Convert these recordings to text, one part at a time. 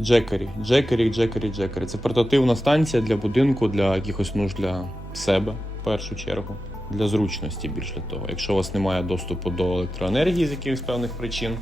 Джекері, Джекері, Джекері, Джекері. Це портативна станція для будинку, для якихось нужд для себе, в першу чергу. Для зручності більше того. Якщо у вас немає доступу до електроенергії з якихось певних причин,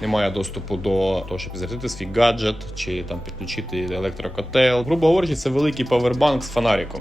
немає доступу до того, щоб зарядити свій гаджет чи там підключити електрокотел. Грубо говорячи, це великий павербанк з фонариком.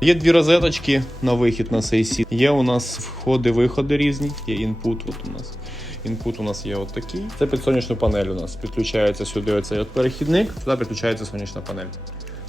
Є дві розеточки на вихід на цей сіт. Є у нас входи-виходи різні, є інпут. От у нас. Інпут у нас є от такий. Це під сонячну панель у нас. Підключається сюди оцей от перехідник, сюди підключається сонячна панель.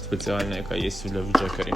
Спеціальна, яка є в Джекері.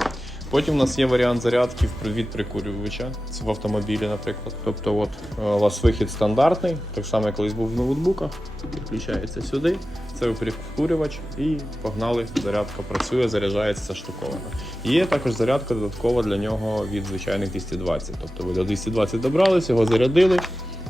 Потім у нас є варіант зарядки від прикурювача. В автомобілі, наприклад. Тобто, от е, у вас вихід стандартний, так само, як колись був в ноутбуках. Підключається сюди. Це прикурювач і погнали. Зарядка працює, заряджається ця штуковина. Є також зарядка додаткова для нього від звичайних 220. Тобто ви до 220 добрались, його зарядили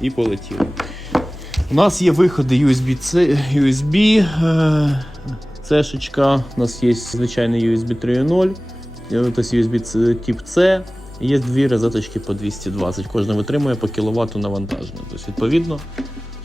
і полетіли. У нас є виходи USB-C, USB, е, цешечка, у нас є звичайний USB 3.0, е, тобто USB тип C. Є дві розеточки по 220. Кожна витримує по кіловату навантаження. Тобто, відповідно,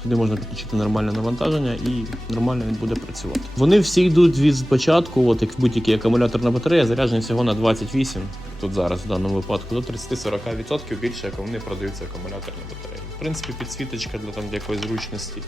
сюди можна підключити нормальне навантаження і нормально він буде працювати. Вони всі йдуть від спочатку, от як будь-який акумуляторна батарея, заряджені всього на 28, тут зараз в даному випадку, до 30-40% більше, як вони продаються акумуляторні батареї. В принципі, підсвіточка для там для якоїсь зручності.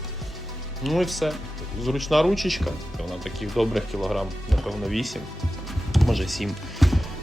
Ну і все. Зручна ручечка. Вона таких добрих кілограм, напевно, 8, може 7.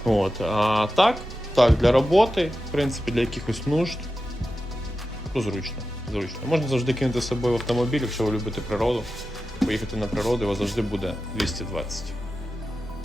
От. А так, так, для роботи, в принципі, для якихось нужд. Ну, зручно. Зручно. Можна завжди кинути з собою в автомобіль, якщо ви любите природу. Поїхати на природу, у завжди буде 220.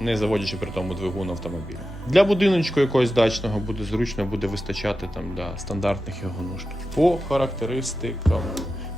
Не заводячи при тому двигун автомобіля. Для будиночку якогось дачного буде зручно, буде вистачати там для стандартних його нужд. По характеристикам.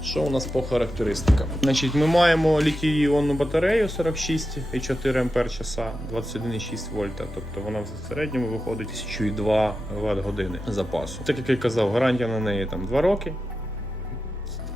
Що у нас по характеристикам? Значить, ми маємо літій іонну батарею 46,4 ампер часа, 21,6 вольта. Тобто вона в середньому виходить 1002 Вт години запасу. Так як я казав, гарантія на неї там 2 роки.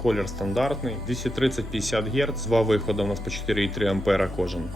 Колір стандартний, 230-50 Гц, два виходи у нас по 4,3 ампера кожен.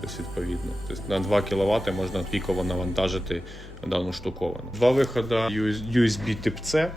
Тобто, відповідно. Тобто на 2 кВт можна піково навантажити дану штуковину. Два виходи USB тип C,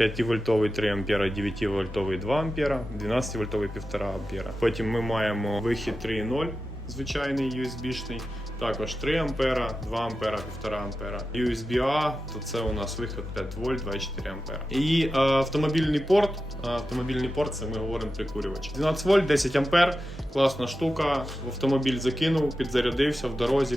5-вольтовий 3 ампера, 9-вольтовий 2 ампера, 12-вольтовий 1,5 ампера. Потім ми маємо вихід 3.0, звичайний USB-шний. Також 3 ампера, 2 ампера, 1,5 ампера. USB-A, то це у нас вихід 5 вольт, 2,4 ампера. І е, автомобільний порт. е, Автомобільний порт це ми говоримо прикурювач. 12 вольт, 10 ампер. Класна штука. В автомобіль закинув, підзарядився в дорозі,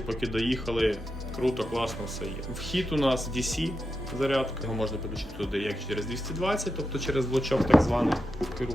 поки доїхали. Круто, класно все є. Вхід у нас DC зарядка. Його можна підключити туди як через 220, тобто через блочок так званий керу-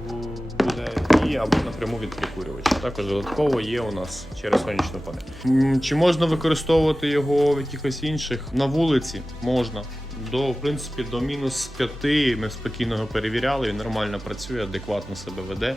буде, і або напряму від прикурювача. Також додатково є у нас через сонячну панель. Чи можна використовувати його в якихось інших на вулиці? Можна. До, в принципі, до мінус 5 ми спокійно його перевіряли, він нормально працює, адекватно себе веде.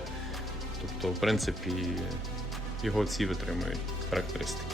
Тобто, в принципі, його всі витримують характеристики.